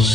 Are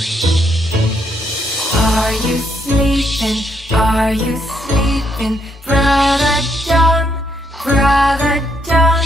you sleeping? Are you sleeping? Brother John, Brother John.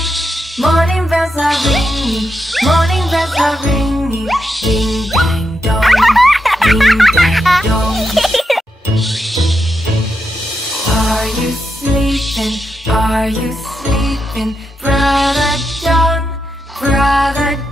Morning bells are ringing, morning bells are ringing. Ding dang dong, ding dong. Are you sleeping? Are you sleeping? Brother John, Brother John.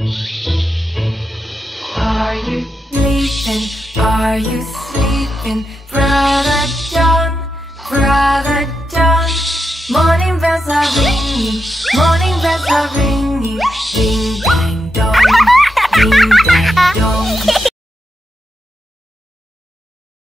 Are you sleeping? Are you sleeping? Brother John, Brother John. Morning bells are ringing, morning bells are ringing.